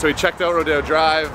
so we checked out Rodeo Drive.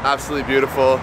Absolutely beautiful.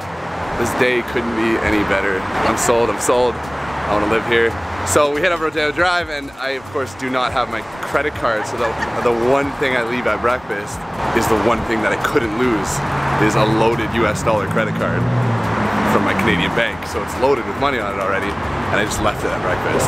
This day couldn't be any better. I'm sold, I'm sold. I wanna live here. So we hit up Rodeo Drive and I of course do not have my credit card. So the, the one thing I leave at breakfast is the one thing that I couldn't lose is a loaded US dollar credit card from my Canadian bank. So it's loaded with money on it already and I just left it at breakfast.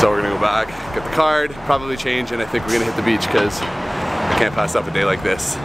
So we're gonna go back, get the card, probably change and I think we're gonna hit the beach because I can't pass up a day like this.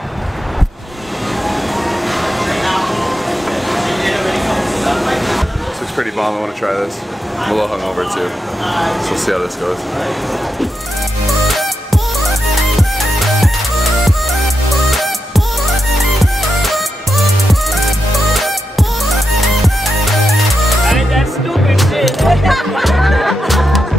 This looks pretty bomb, I wanna try this. I'm a little hungover too, so we'll see how this goes.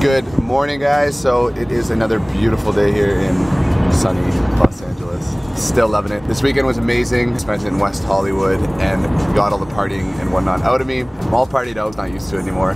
Good morning guys, so it is another beautiful day here in sunny Los Angeles. Still loving it. This weekend was amazing. Spent it in West Hollywood and got all the partying and whatnot out of me. I'm all partied out, not used to it anymore.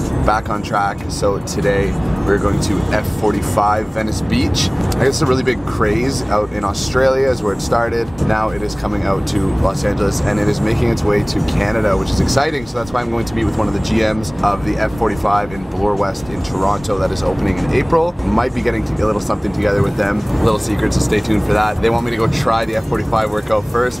Back on track. So today we're going to F45 Venice Beach. I guess it's a really big craze out in Australia is where it started. Now it is coming out to Los Angeles and it is making its way to Canada, which is exciting. So that's why I'm going to meet with one of the GMs of the F45 in Bloor West in Toronto that is opening in April. Might be getting a little something together with them. Little secret, so stay tuned for that. They want me to go try the F45 workout first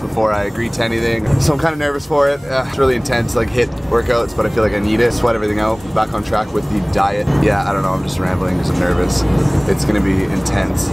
before I agree to anything. So I'm kind of nervous for it. Uh, it's really intense, like HIIT workouts, but I feel like I need it. Sweat everything out. Back on track with the diet. Yeah, I don't know. I'm just rambling because I'm nervous. It's gonna be intense.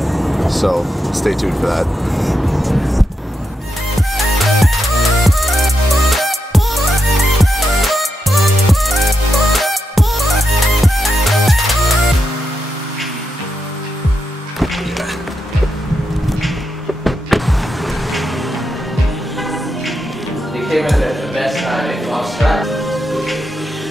So stay tuned for that.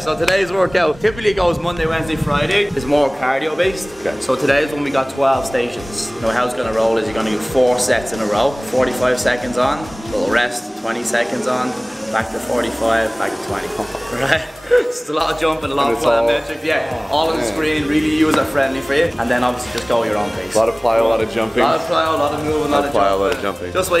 So today's workout typically goes Monday, Wednesday, Friday. It's more cardio based. Okay. So today's when we got 12 stations. Now how it's gonna roll is you're gonna do four sets in a row. 45 seconds on, little rest, 20 seconds on, back to 45, back to 20. Right? It's a lot of jumping, a lot of it's all- plyometric. Yeah, all on the screen, really user friendly for you. And then obviously just go your own pace. A lot of plyo, a lot of jumping. A lot of plyo, a lot of moving, a lot of plyo, a lot jumping. of jumping. Just what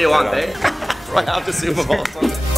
you want, eh? right after Super Bowl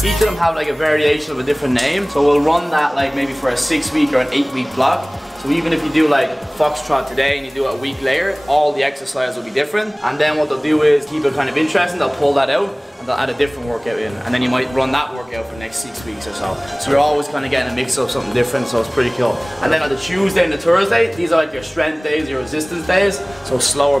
Each of them have like a variation of a different name. So we'll run that like maybe for a six week or an eight week block. So even if you do like Foxtrot today and you do it a week later, all the exercise will be different. And then what they'll do is keep it kind of interesting. They'll pull that out and they'll add a different workout in. And then you might run that workout for the next six weeks or so. So you're always kind of getting a mix of something different. So it's pretty cool. And then on the Tuesday and the Thursday, these are like your strength days, your resistance days. So slower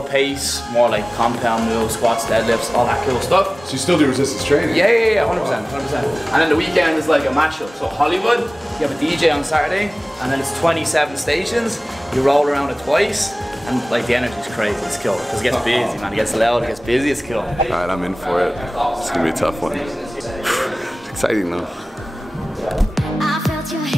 pace, more like compound moves, squats, deadlifts, all that cool stuff. So you still do resistance training? Yeah, yeah, yeah, 100%, 100%. And then the weekend is like a mashup. So Hollywood, you have a DJ on Saturday, and then it's 27 stations. You roll around it twice, and like the energy is crazy. It's cool because it gets busy, man. It gets loud, it gets busy. It's cool. All right, I'm in for it. It's gonna be a tough one. Exciting though.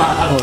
I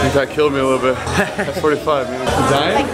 think that killed me a little bit. That's 45, man. You dying?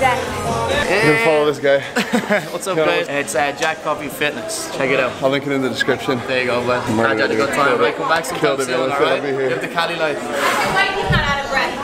I'm gonna follow this guy. What's up, guys? It's uh, Jack Coffee Fitness. Check it out. I'll link it in the description. There you go, bud. Murder, Glad had a good time, Killed. Come back sometime Killed it, soon, alright? I'll be here. Live the Cali life. Like he's not out of breath.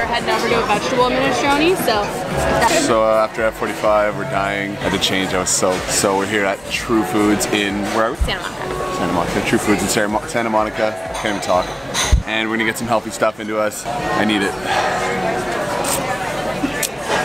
They're heading over to a vegetable minestrone, so So uh, after F45, we're dying. I had to change. I was soaked. So we're here at True Foods in where are we? Santa Monica. Santa Monica. True Foods in Santa Monica. Can't even talk. And we're gonna get some healthy stuff into us. I need it.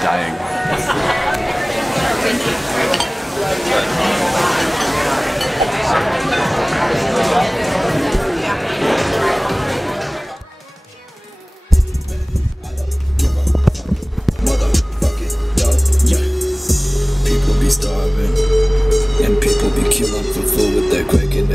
Dying. Motherfucking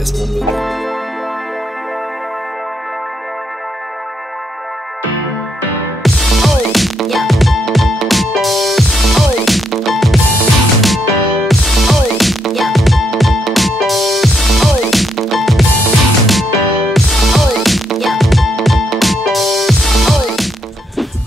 that's one with. Oh.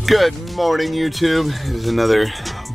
Good morning, YouTube. It is another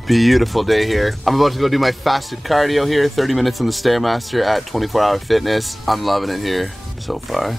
beautiful day here. I'm about to go do my fasted cardio here, 30 minutes on the Stairmaster at 24 Hour Fitness. I'm loving it here so far.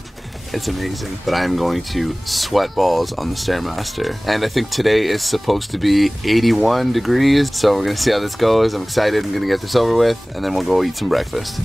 It's amazing. But I am going to sweat balls on the Stairmaster. And I think today is supposed to be 81 degrees. So we're gonna see how this goes. I'm excited. I'm gonna get this over with and then we'll go eat some breakfast.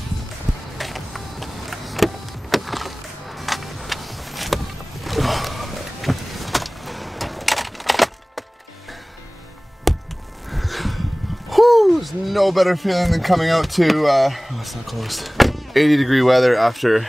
No better feeling than coming out to, uh, oh, it's not closed. 80 degree weather after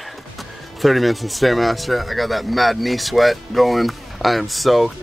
30 minutes in Stairmaster. I got that mad knee sweat going. I am soaked,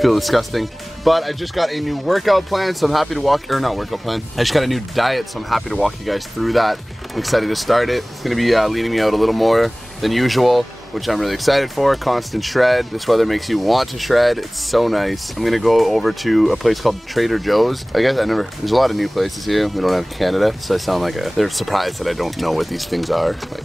feel disgusting. But I just got a new workout plan, so I'm happy to walk, or not workout plan. I just got a new diet, so I'm happy to walk you guys through that. I'm excited to start it. It's gonna be uh, leading me out a little more than usual, which I'm really excited for. Constant shred. This weather makes you want to shred. It's so nice. I'm gonna go over to a place called Trader Joe's. I guess I never, there's a lot of new places here. We don't have Canada, so I sound like a, they're surprised that I don't know what these things are, like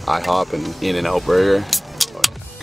IHOP and In-N-Out Burger.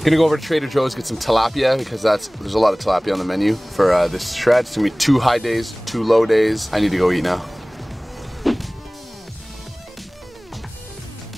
Gonna go over to Trader Joe's, get some tilapia because that's there's a lot of tilapia on the menu for uh, this shred. It's gonna be two high days, two low days. I need to go eat now.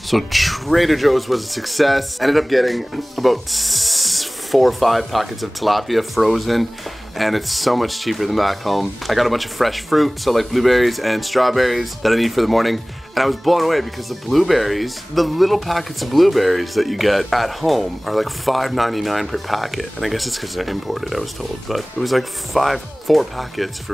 So Trader Joe's was a success. Ended up getting about four or five packets of tilapia frozen and it's so much cheaper than back home. I got a bunch of fresh fruit, so like blueberries and strawberries that I need for the morning. And I was blown away because the blueberries, the little packets of blueberries that you get at home are like $5.99 per packet. And I guess it's because they're imported, I was told. But it was like five, four packets for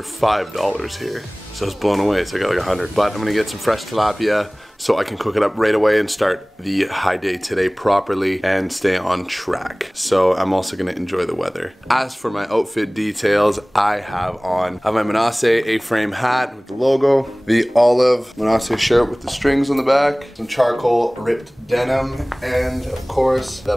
$5 here. So I was blown away, so I got like a hundred. But I'm gonna get some fresh tilapia so I can cook it up right away and start the high day today properly and stay on track. So I'm also gonna enjoy the weather. As for my outfit details, I have on, I have my Manasseh A-frame hat with the logo, the olive Manasseh shirt with the strings on the back, some charcoal ripped denim, and of course, the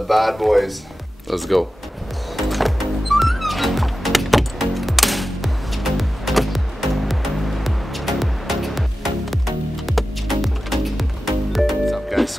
bad boys. Let's go.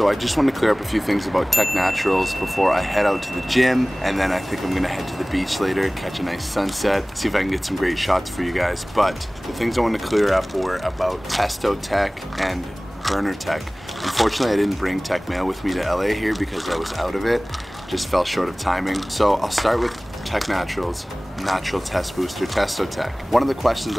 So I just want to clear up a few things about TEKNaturals before I head out to the gym and then I think I'm gonna head to the beach later, catch a nice sunset, see if I can get some great shots for you guys. But the things I want to clear up were about TestoTEK and BurnerTEK. Unfortunately I didn't bring TEKMale with me to LA here because I was out of it, just fell short of timing. So I'll start with TEKNaturals Natural Test Booster TestoTEK. One of the questions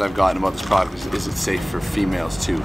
I've gotten about this product is, is it safe for females too?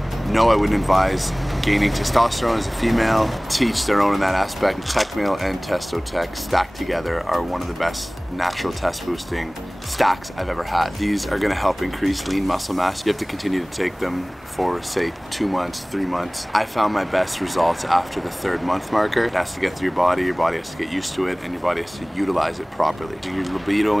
No, I wouldn't advise gaining testosterone as a female. Teach their own in that aspect. TEKMale and TestoTEK stacked together are one of the best natural test boosting stacks I've ever had. These are gonna help increase lean muscle mass. You have to continue to take them for say two months, three months. I found my best results after the third month marker. It has to get through your body, your body has to get used to it, and your body has to utilize it properly. Your libido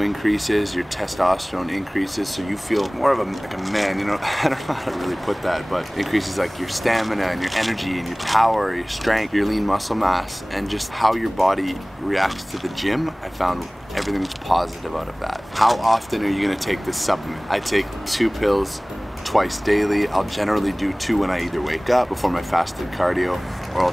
increases, your testosterone increases, so you feel more of a like a man. You know, I don't know how to really put that, but increases like your stamina and your energy and your power, your strength, your lean muscle mass, and just how your body reacts to the gym. I found everything was positive out of that. How often are you gonna take this supplement? I take two pills twice daily. I'll generally do two when I either wake up before my fasted cardio or I'll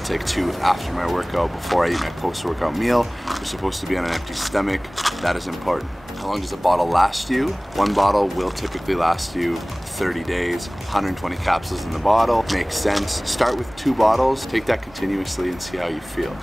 take two after my workout before I eat my post-workout meal. You're supposed to be on an empty stomach. That is important. How long does a bottle last you? One bottle will typically last you 30 days, 120 capsules in the bottle. Makes sense. Start with two bottles, take that continuously and see how you feel.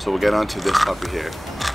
So we'll get on to this puppy here.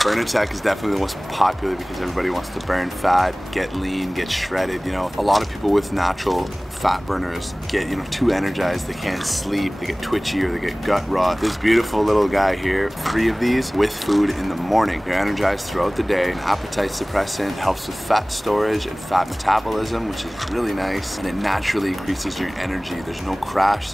Burn Tech is definitely the most popular because everybody wants to burn fat, get lean, get shredded. You know, a lot of people with natural fat burners get, you know, too energized, they can't sleep, they get twitchy or they get gut rot. This beautiful little guy here, three of these with food in the morning. You're energized throughout the day. An appetite suppressant helps with fat storage and fat metabolism, which is really nice. And it naturally increases your energy. There's no crash,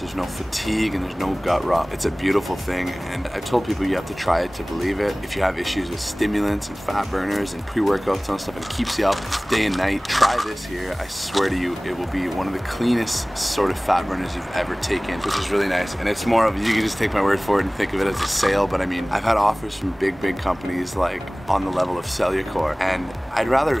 there's no fatigue, and there's no gut rot. It's a beautiful thing. And I've told people you have to try it to believe it. If you have issues with stimulants and fat burners and pre-workouts and stuff and it keeps you up day and night, try this here. I swear to you, it will be one of the cleanest sort of fat burners you've ever taken, which is really nice. And it's more of, you can just take my word for it and think of it as a sale, but I mean, I've had offers from big, big companies like on the level of Cellucor, and I'd rather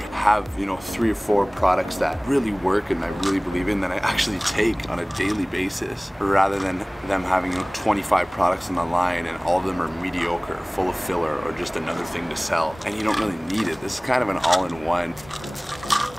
have, you know, three or four products that really work and I really believe in that I actually take on a daily basis, rather than them having, you know, 25 products on the line and all of them are mediocre, full of filler, or just another thing to sell. And you don't really need it. This is kind of an all-in-one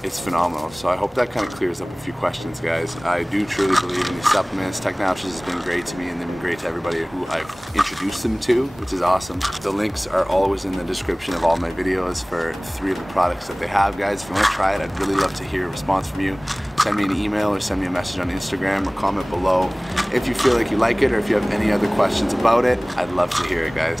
it's phenomenal. So I hope that kind of clears up a few questions, guys. I do truly believe in these supplements. TEKNaturals has been great to me and they've been great to everybody who I've introduced them to, which is awesome. The links are always in the description of all my videos for three of the products that they have, guys. If you want to try it, I'd really love to hear a response from you. Send me an email or send me a message on Instagram or comment below. If you feel like you like it or if you have any other questions about it, I'd love to hear it, guys.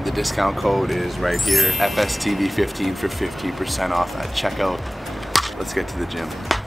The discount code is right here, FSTV15 for 15% off at checkout let's get to the gym.